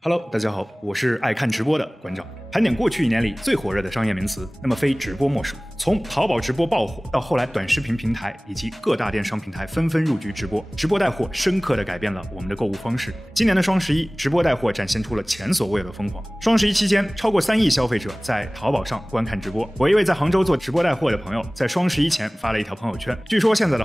Hello，大家好，我是爱看直播的馆长。盘点过去一年里最火热的商业名词，那么非直播莫属。从淘宝直播爆火，到后来短视频平台以及各大电商平台纷纷入局直播，直播带货深刻的改变了我们的购物方式。今年的双十一，直播带货展现出了前所未有的疯狂。双十一期间，超过三亿消费者在淘宝上观看直播。我一位在杭州做直播带货的朋友，在双十一前发了一条朋友圈，据说现在的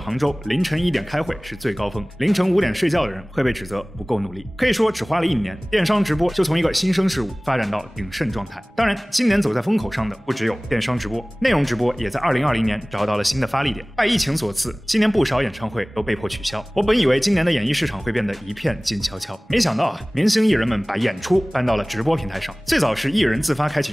杭州凌晨一点开会是最高峰，凌晨五点睡觉的人会被指责不够努力。可以说，只花了一年，电商直播就从一个新生事物发展到鼎盛状态。当然，今年走在风口上的不只有电商直播，内容直播也在二零二零年找到了新的发力点。拜疫情所赐，今年不少演唱会都被迫取消。我本以为今年的演艺市场会变得一片静悄悄，没想到啊，明星艺人们把演出搬到了直播平台上。最早是艺人自发开启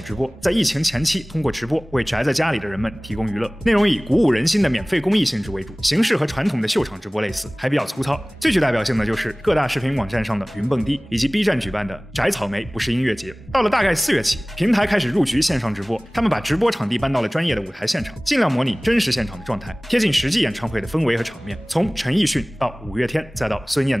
直播，在疫情前期通过直播为宅在家里的人们提供娱乐，内容以鼓舞人心的免费公益性质为主，形式和传统的秀场直播类似，还比较粗糙。最具代表性的就是各大视频网站上的云蹦迪，以及 B 站举办的宅草莓不是音乐节。到了大概四月起，平台开始入局线上直播，他们把直播场地搬到了专业的舞台现场，尽量模拟真实现场的状态，贴近实际演唱会的氛围和场面。从陈奕迅到五月天，再到孙燕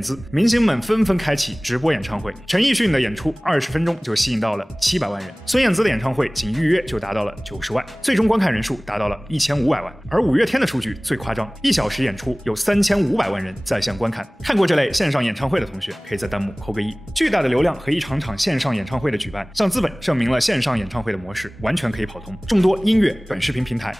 姿，明星们纷纷开启直播演唱会。陈奕迅的演出二十分钟就吸引到了七百万人，孙燕姿的演唱会仅预约就达到了九十万，最终观看人数达到了一千五百万。而五月天的数据最夸张，一小时演出有三千五百万人在线观看。看过这类线上演唱会的同学，可以在弹幕扣个一。巨大的流量和一场场线上演唱会的举办，向资本证明了线上演唱会的模式完全可以跑通。众多音乐短视频平台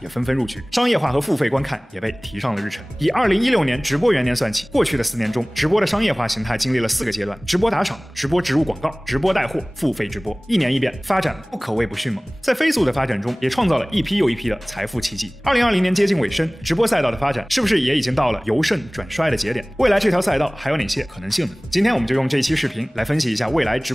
也纷纷入局，商业化和付费观看也被提上了日程。以二零一六年直播元年算起，过去的四年中，直播的商业化形态经历了四个阶段：直播打赏、直播植入广告、直播带货、付费直播，一年一变，发展不可谓不迅猛。在飞速的发展中，也创造了一批又一批的财富奇迹。二零二零年接近尾声，直播赛道的发展是不是也已经到了由盛转衰的节点？未来这条赛道还有哪些可能性呢？今天我们就用这期视频来分析一下未来直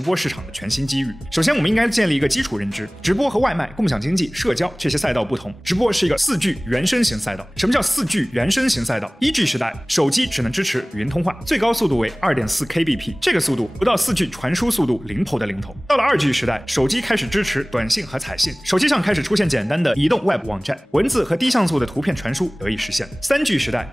播市场的全新机遇。首先，我们应该建立一个基础认知：直播和外卖、共享经济、社交这些赛道不同，直播是一个四 G 原生型赛道。什么叫四 G 原生型赛道？一 G 时代，手机只能支持语音通话，最高速度为二点四 KBP，这个速度不到四 G 传输速度零头的零头。到了二 G 时代，手机开始支持短信和彩信，手机上开始出现简单的移动 Web 网站，文字和低像素的图片传输得以实现。三 G 时代，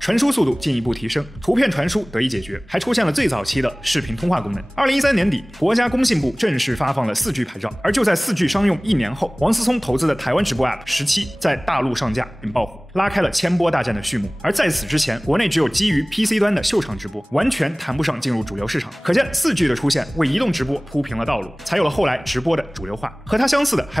传输速度进一步提升，图片传输得以解决，还出现了最早期的视频通话功能。二零一三年底，国家工信部正式发放了四 G 牌照，而就在四四 G 商用一年后，王思聪投资的台湾直播 App 十七在大陆上架并爆火。拉开了千波大战的序幕，而在此之前，国内只有基于 PC 端的秀场直播，完全谈不上进入主流市场。可见四 G 的出现为移动直播铺平了道路，才有了后来直播的主流化。和它相似的还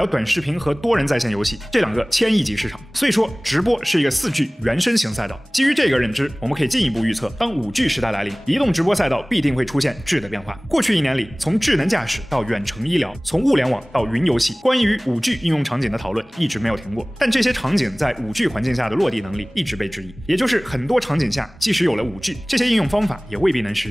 有短视频和多人在线游戏这两个千亿级市场。所以说，直播是一个四 G 原生型赛道。基于这个认知，我们可以进一步预测，当五 G 时代来临，移动直播赛道必定会出现质的变化。过去一年里，从智能驾驶到远程医疗，从物联网到云游戏，关于五 G 应用场景的讨论一直没有停过。但这些场景在五 G 环境下下的落地能力，一直被质疑，也就是很多场景下，即使有了五 G，这些应用方法也未必能实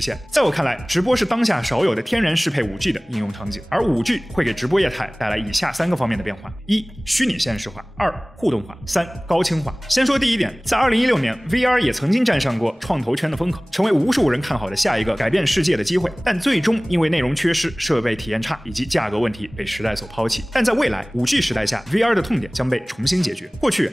现。在我看来，直播是当下少有的天然适配五 G 的应用场景，而五 G 会给直播业态带来以下三个方面的变化：一、虚拟现实化；二、互动化；三、高清化。先说第一点，在二零一六年，VR 也曾经站上过创投圈的风口，成为无数人看好的下一个改变世界的机会，但最终因为内容缺失、设备体验差以及价格问题被时代所抛弃。但在未来五 G 时代下，VR 的痛点将被重新解决。过去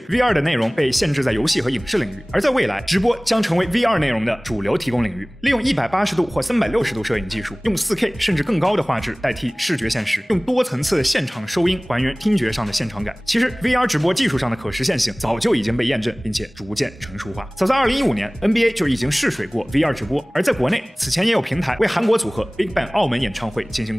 VR 的内容被限制在游戏和影视领域，而在未来，直播将成为 VR 内容的主流提供领域。利用一百八十度或三百六十度摄影技术，用四 K 甚至更高的画质代替视觉现实，用多层次的现场收音还原听觉上的现场感。其实 VR 直播技术上的可实现性早就已经被验证，并且逐渐成熟化。早在二零一五年，NBA 就已经试水过 VR 直播，而在国内，此前也有平台为韩国组合 BigBang 澳门演唱会进行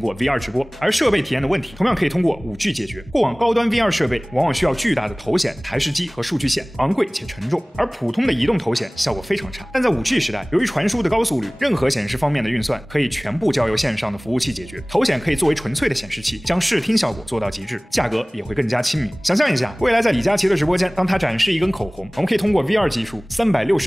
过 VR 直播。而设备体验的问题，同样可以通过五 G 解决。过往高端 VR 设备往往需要巨大的头显、台式机和数据线，昂贵且沉重，而普通的移动头显效果非常差。但在五 G 时代，由于传输的高速率，任何显示方面的运算可以全部交由线上的服务器解决。头显可以作为纯粹的显示器，将视听效果做到极致，价格也会更加亲民。想象一下，未来在李佳琦的直播间，当他展示一根口红，我们可以通过 VR 技术，三百六十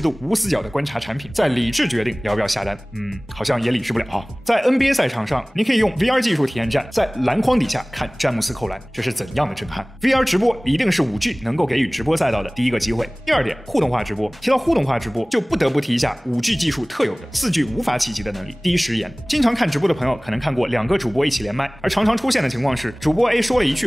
度无死角的观察产品，再理智决定要不要下单。嗯，好像也理智不了啊。在 NBA 赛场上，你可以用 VR 技术体验战，在篮筐底下看詹姆斯扣篮，这是怎样的震撼？VR 直播一定是五 G 能够给予直播赛道的第一个机会。第二点，互动化直播。提到互动化直播，就不得不提一下五 G 技术特有的四 G 无法企及的能力——低时延。经常看直播的朋友可能看过两个主播一起连麦，而常常出现的情况是，主播 A 说了一句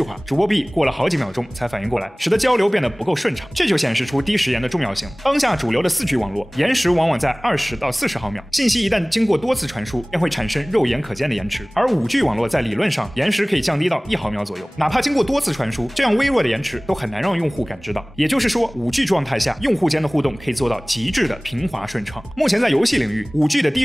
话，主播 B 过了好几秒钟才反应过来，使得交流变得不够顺畅。这就显示出低时延的重要性。当下主流的四 G 网络延时往往在二十到四十毫秒，信息一旦经过多次传输，便会产生肉眼可见的延迟。而五 G 网络在理论上延时可以降低到一毫秒左右，哪怕经过多次传输，这样微弱的延迟都很难让用户感知到。也就是说，五 G 状态下，用户间的互动可以做到极致的平滑顺畅。目前在游戏领域，五 G 的低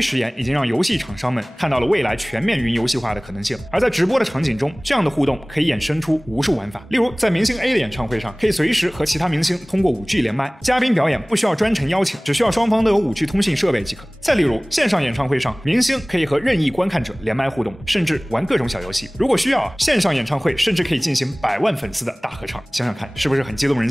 时延已经让游戏厂商们看到了未来全面云游戏化的可能性。而在直播的场景中，这样的互动可以衍生出无数玩法。例如，在明星 A 的演唱会上，可以随时和其他明星通过五 G 连麦，嘉宾表演不需要专程邀请，只需要双方都有五 G 通信设备即可。再例如，线上演唱会上，明星可以和任意观看者连麦互动，甚至玩各种小游戏。如果需要，线上演唱会甚至可以进行百万粉丝的大合唱。想想看，是不是很激动人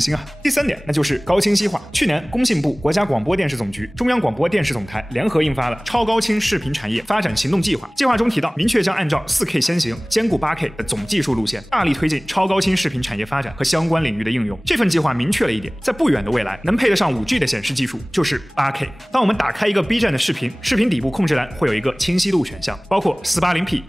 心啊？第三点，那就是高清晰化。去年，工信部、国家广播电视总局、中央广播电视总台联合印发了《超高清视频产业发展行动计划》。计划中提到，明确将按照 4K 先行、兼顾 8K 的总技术路线，大力推进超高清视频产业发展和相关领域的应用。这份计划明确了一点，在不远的未来，能配得上 5G 的显示技术就是 8K。当我们打开一个 B 站的视频，视频底部控制栏会有一个清晰度选项，包括 480P、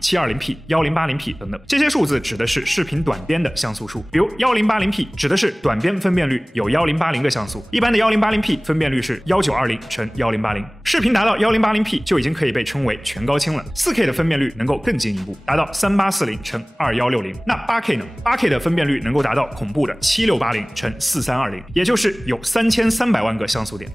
720P、1080P 等等。这些数字指的是视频短边的像素数，比如 1080P 指的是短边分辨率有八零个像素，一般的 1080P 分辨率是1920乘1080。视频达到 1080P 就已经可以被称为全高清了。4K 的分辨率能够更进一步，达到3840乘2160。那 8K 呢？8K 的分辨率能够达到恐怖的7680乘4320，也就是有3300万个像素点，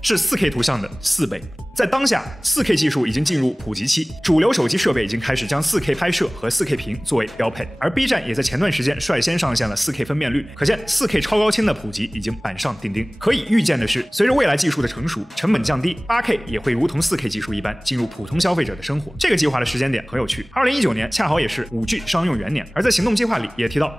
是 4K 图像的四倍。在当下，4K 技术已经进入普及期，主流手机设备已经开始将 4K 拍摄和 4K 屏作为标配，而 B 站也在前段时间率先上线了 4K 分辨率，可见 4K 超高清的普及已经板上钉钉。可以预见的是，随着未来技术的成熟，成本降低，8K 也会如同 4K 技术一般进入普通消费者的生活。这个计划的时间点很有趣，2019年恰好也是 5G 商用元年，而在行动计划里也提到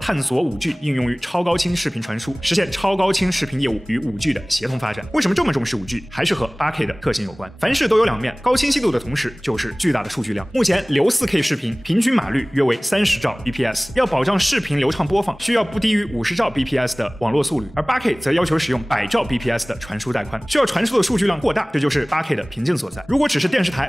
探索 5G 应用于超高清视频传输，实现超高清视频业务与 5G 的协同发展。为什么这么重视 5G？还是和 8K 的特性有关。凡事都有两面，高清晰度的同时就是巨大的数据量。目前流 4K 视频平均码率约为三十兆 bps，要保障视频流畅播放，需要不低于五十兆 bps 的网络速率，而 8K 则要求使用百兆 bps 的传输带宽，需要传输的数据量过大，这就是 8K 的瓶颈所在。如果只是电视台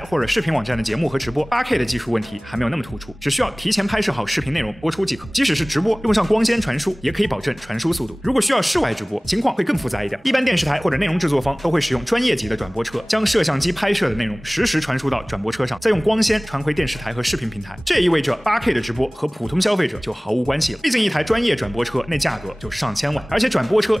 或者视频网站的节目和直播，8K 的技术问题还没有那么突出，只需要提前拍摄好视频内容播出即可。即使是直播用上光纤传输，也可以保证传输速度。如果需要室外直播，情况会更复杂一点。一般电视台或者内容制作方都会使用专业级的转播车，将摄像机拍摄的内容实时传输到转播车上，再用光纤传回电视台和视频平台。这意味着 8K 的直播和普通消费者就毫无关系了。毕竟一台专业转播车那价格就上千万，而且转播车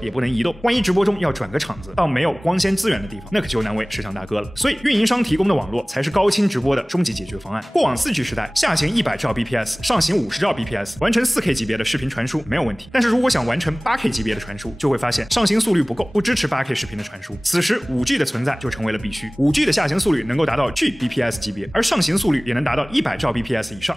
也不能移动，万一一直播中要转个场子到没有光纤资源的地方，那可就难为摄像大哥了。所以运营商提供的网络才是高清直播的终极解决方案。过往 4G 时代，下行一百兆 bps，上行五十兆 bps，完成 4K 级别的视频传输没有问题。但是如果想完成 8K 级别的传输，就会发现上行速率不够，不支持 8K 视频的传输。此时 5G 的存在就成为了必须。5G 的下行速率能够达到 Gbps 级别，而上行速率也能达到一百兆 bps 以上，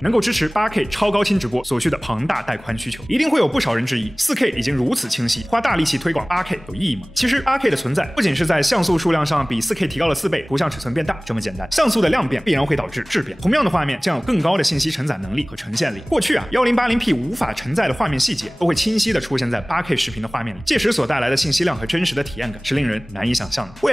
能够支持 8K 超高清直播所需的庞大带宽需求。一定会有不少人质疑，4K 已经如此清晰，花大力气推广 8K 有意义吗？其实 8K 的存在不仅是在像素数量上比 4K 提高了四倍，图像尺寸变大这么简单，像素的量变必然会导致质变。同样的画面将有更高的信息承载能力和呈现力。过去啊，1080P 无法承载的画面细节都会清晰的出现在 8K 视频的画面里，届时所带来的信息量和真实的体验感是令人难以想象的。未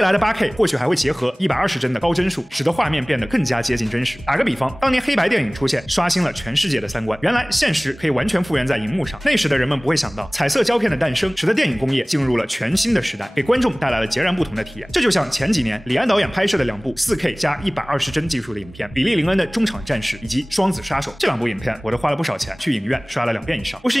来的 8K 或许还会结合120帧的高帧数，使得画面变得更加接近真实。打个比方，当年黑白电影出现，刷新了全世界的三观。原来现实可以完全复原在荧幕上，那时的人们不会想到彩色胶片的诞生，使得电影工业进入了全全新的时代，给观众带来了截然不同的体验。这就像前几年李安导演拍摄的两部 4K 加120帧技术的影片，比利林恩的《中场战士》以及《双子杀手》这两部影片，我都花了不少钱去影院刷了两遍以上。不是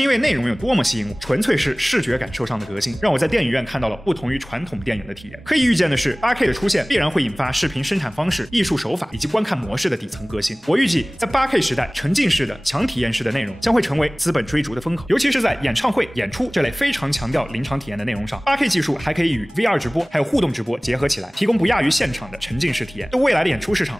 因为内容有多么吸引我，纯粹是视觉感受上的革新，让我在电影院看到了不同于传统电影的体验。可以预见的是，8K 的出现必然会引发视频生产方式、艺术手法以及观看模式的底层革新。我预计，在 8K 时代，沉浸式的、强体验式的内容将会成为资本追逐的风口，尤其是在演唱会、演出这类非常强调临场体验的内容上，8K 技术还可以与 VR 直播还有互动直播结合起来，提供不亚于现场的沉浸式体验。对未来的演出市场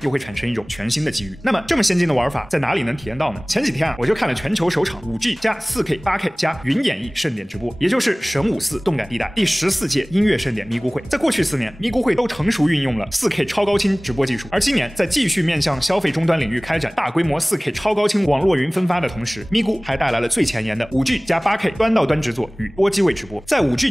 又会产生一种全新的机遇。那么，这么先进的玩法在哪里能体验到呢？前几天啊，我就看了全球首场 5G 加 4K、8K 加云演绎盛典直播，也就是神武四动感地带第十四届音乐盛典咪咕会。在过去四年，咪咕会都成熟运用了 4K 超高清直播技术，而今年在继续面向消费终端领域开展大规模 4K 超高清网络云分发的同时，咪咕还带来了最前沿的 5G 加 8K 端到端制作与多机位直播。在 5G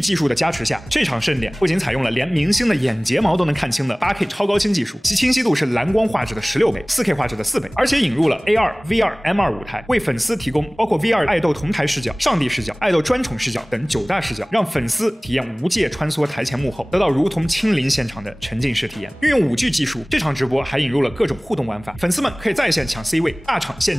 技术的加持持下，这场盛典不仅采用了连明星的眼睫毛都能看清的 8K 超高清技术，其清晰度是蓝光画质的十六倍，4K 画质的四倍，而且引入了 AR、VR、MR 舞台，为粉丝提供包括 VR 爱豆同台视角、上帝视角、爱豆专宠视角等九大视角，让粉丝体验无界穿梭台前幕后，得到如同亲临现场的沉浸式体验。运用五 G 技术，这场直播还引入了各种互动玩法，粉丝们可以在线抢 C 位，大场现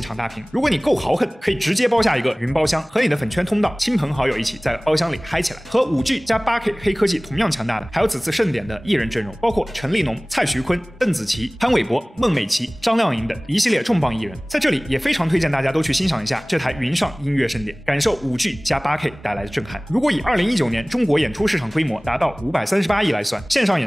场大屏。如果你够豪横，可以直接包下一个云包厢，和你的粉圈通道、亲朋好友一起在包厢里嗨起来。和五 G 加八 K 黑科技同样强大的，还有此次盛典的艺人阵容，包括陈立农、蔡徐坤、邓紫棋、潘玮柏、孟美岐、张靓颖等一系列重磅艺人。在这里也非常推荐大家都去欣赏一下这台云上音乐盛典，感受五 G 加八 K 带来的震撼。如果以二零一九年中国演出市场规模达到五百三十八亿来算，线上演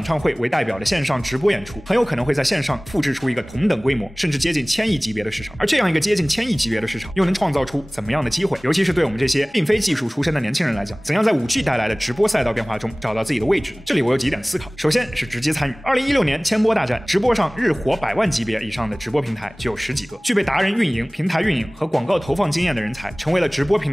唱会为代表的线上直播演出，很有可能会在线上复制出一个同等规模，甚至接近千亿级别的市场。而这样一个接近千亿级别的市场，又能创造出怎么样的机会？尤其是对我们这些并非技术出身的年轻人来讲，怎样在五 G 带来的直播赛道变化中找到自己的位置？这里我有几点思考。首先是直接参与。二零一六年千播大战，直播上日活百万级别以上的直播平台就有十几个，具备达人运营、平台运营和广告投放经验的人才，成为了直播平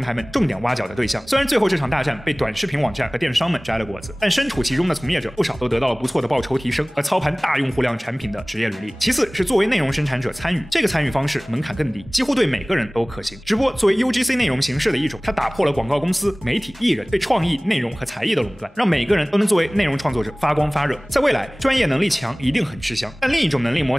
台们重点挖角的对象。虽然最后这场大战被短视频网站和电商们摘了果子，但身处其中的从业者不少都得到了不错的报酬提升和操盘大用户量产品的职业履历。其次是作为内容生产者参与，这个参与方式门槛更低，几乎对每个人都可行。直播作为 UGC 内容形式的一种，它打破了广告公司、媒体、艺人对创意、内容和才艺的垄断，让每个人都能作为内容创作者发光发热。在未来，专业能力强一定很吃香，但另一种能力模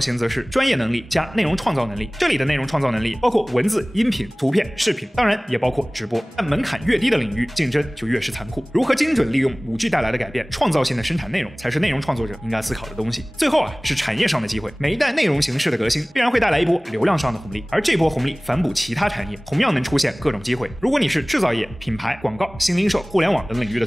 型则是专业能力加内容创造能力。这里的内容创造能力包括文字、音频、图片、视频，当然也包括直播。但门槛越低的领域，竞争就越是残酷。如何精准利用五 G 带来的改变，创造性的生产内容，才是内容创作者应该思考的东西。最后啊，是产业上的机会。每一代内容形式的革新，必然会带来一波流量上的红利，而这波红利反哺其他产业，同样能出现各种机会。如果你是制造业、品牌、广告、新零售、互联网等领域的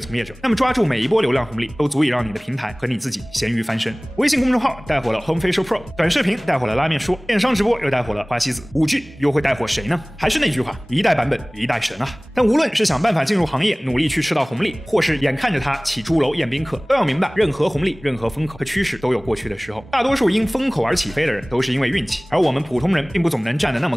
从业者，那么抓住每一波流量红利，都足以让你的平台和你自己咸鱼翻身。微信公众号带火了 Home Facial Pro，短视频带火了拉面说，电商直播又带火了花西子，五 G 又会带火谁呢？还是那句话，一代版本一代神啊！但无论是想办法进入行业，努力去吃到红利，或是眼看着它起朱楼宴宾客，都要明白，任何红利、任何风口和趋势都有过去的时候。大多数因风口而起飞的人，都是因为运气，而我们普通人并不总能站得那么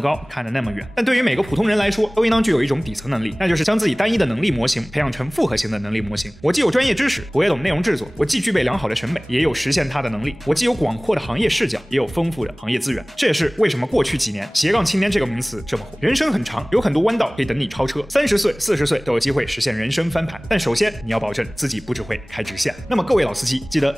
高，看得那么远。但对于每个普通人来说，都应当具有一种底层能力，那就是将自己单一的能力模型培养成复合型的能力模型。我既有专业知识，我也懂内容制作，我既具备良好的审美，也有实现它的能力。我既有广阔的行业视角，也有丰富的行业资源。这也是为什么过去几年斜杠青年这个名词这么火。人生很长，有很多弯道可以等你超车。三十岁、四十岁都有机会实现人生翻盘，但首先你要保证自己不只会开直线。那么各位老司机，记得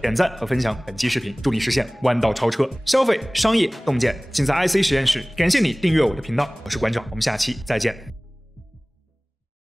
点赞和分享本期视频，祝你实现弯道超车。消费、商业、洞见，尽在 IC 实验室。感谢你订阅我的频道，我是馆长，我们下期再见。